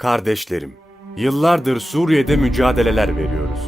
Kardeşlerim, yıllardır Suriye'de mücadeleler veriyoruz.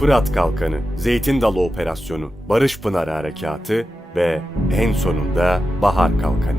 Fırat Kalkanı, Zeytin Dalı Operasyonu, Barış Pınarı Harekatı ve en sonunda Bahar Kalkanı.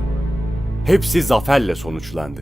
Hepsi zaferle sonuçlandı.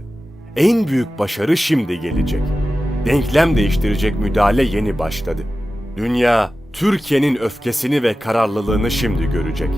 En büyük başarı şimdi gelecek. Denklem değiştirecek müdahale yeni başladı. Dünya, Türkiye'nin öfkesini ve kararlılığını şimdi görecek.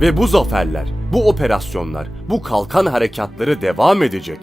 Ve bu zaferler, bu operasyonlar, bu kalkan harekatları devam edecek.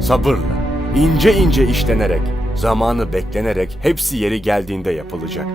Sabırla, ince ince işlenerek, zamanı beklenerek hepsi yeri geldiğinde yapılacak.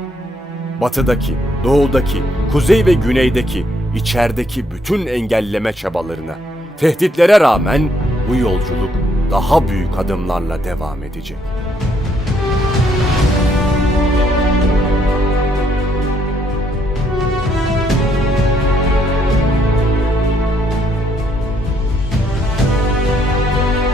Batıdaki, doğudaki, kuzey ve güneydeki, içerideki bütün engelleme çabalarına, tehditlere rağmen bu yolculuk daha büyük adımlarla devam edecek.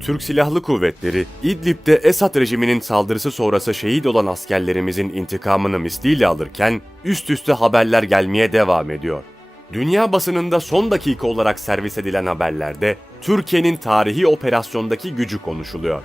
Türk Silahlı Kuvvetleri, İdlib'de Esad rejiminin saldırısı sonrası şehit olan askerlerimizin intikamını misliyle alırken üst üste haberler gelmeye devam ediyor. Dünya basınında son dakika olarak servis edilen haberlerde Türkiye'nin tarihi operasyondaki gücü konuşuluyor.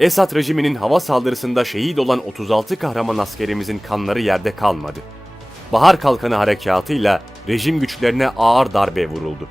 Esad rejiminin hava saldırısında şehit olan 36 kahraman askerimizin kanları yerde kalmadı. Bahar Kalkanı harekatıyla rejim güçlerine ağır darbe vuruldu.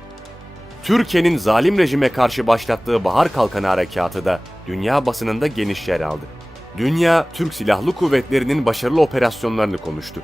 Türkiye'nin zalim rejime karşı başlattığı Bahar Kalkanı Harekatı da dünya basınında geniş yer aldı. Dünya, Türk Silahlı Kuvvetleri'nin başarılı operasyonlarını konuştu.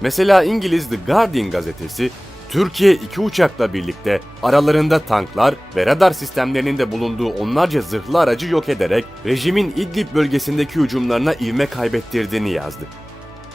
Mesela İngiliz The Guardian gazetesi, Türkiye iki uçakla birlikte aralarında tanklar ve radar sistemlerinin de bulunduğu onlarca zırhlı aracı yok ederek rejimin İdlib bölgesindeki hücumlarına ivme kaybettirdiğini yazdı.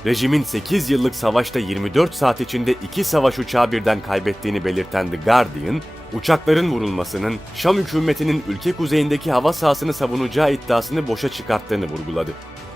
Rejimin 8 yıllık savaşta 24 saat içinde iki savaş uçağı birden kaybettiğini belirten The Guardian, uçakların vurulmasının Şam hükümetinin ülke kuzeyindeki hava sahasını savunacağı iddiasını boşa çıkarttığını vurguladı.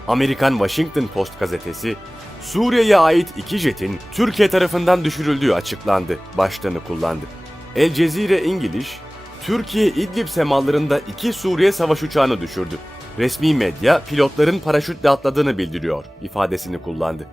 Amerikan Washington Post gazetesi, Suriye'ye ait iki jetin Türkiye tarafından düşürüldüğü açıklandı başlığını kullandı. El Cezire İngiliz, Türkiye İdlib semalarında iki Suriye savaş uçağını düşürdü. Resmi medya pilotların paraşütle atladığını bildiriyor ifadesini kullandı.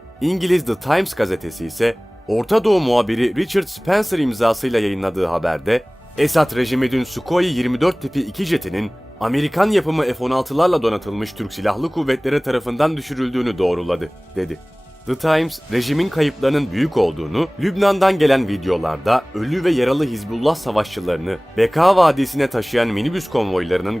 İngiliz The Times gazetesi ise Orta Doğu muhabiri Richard Spencer imzasıyla yayınladığı haberde Esad rejimi dün Sukhoi 24 tipi iki jetinin Amerikan yapımı F-16'larla donatılmış Türk Silahlı Kuvvetleri tarafından düşürüldüğünü doğruladı, dedi. The Times, rejimin kayıplarının büyük olduğunu, Lübnan'dan gelen videolarda ölü ve yaralı Hizbullah savaşçılarını Beka Vadisi'ne taşıyan minibüs konvoylarının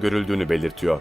görüldüğünü belirtiyor.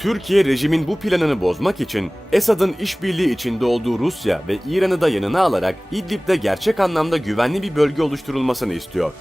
Türkiye rejimin bu planını bozmak için Esad'ın işbirliği içinde olduğu Rusya ve İran'ı da yanına alarak İdlib'de gerçek anlamda güvenli bir bölge oluşturulmasını istiyor.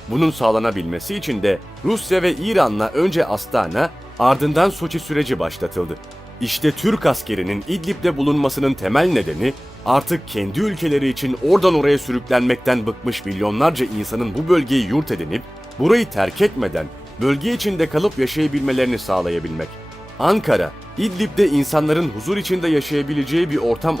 Bunun sağlanabilmesi için de Rusya ve İran'la önce Astana, ardından Soçi süreci başlatıldı. İşte Türk askerinin İdlib'de bulunmasının temel nedeni artık kendi ülkeleri için oradan oraya sürüklenmekten bıkmış milyonlarca insanın bu bölgeyi yurt edinip burayı terk etmeden bölge içinde kalıp yaşayabilmelerini sağlayabilmek. Ankara, İdlib'de insanların huzur içinde yaşayabileceği bir ortam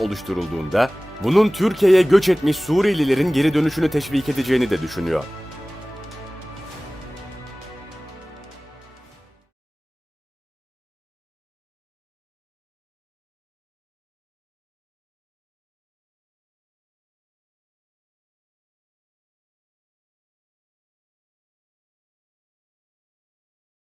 oluşturulduğunda bunun Türkiye'ye göç etmiş Suriyelilerin geri dönüşünü teşvik edeceğini de düşünüyor.